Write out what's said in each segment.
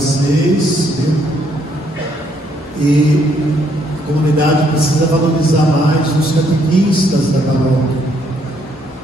vocês. Viu? E a comunidade precisa valorizar mais os catequistas da paróquia,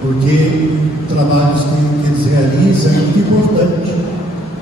porque o trabalho que eles realizam é muito importante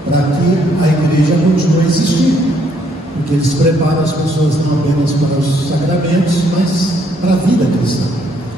para que a igreja continue existindo. Porque eles preparam as pessoas não apenas para os sacramentos, mas para a vida cristã.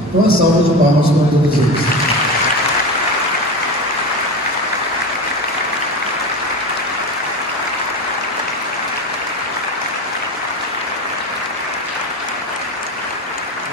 Então, a salva de palmas para todos eles.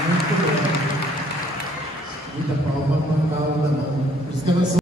Muito bem. Muita palma para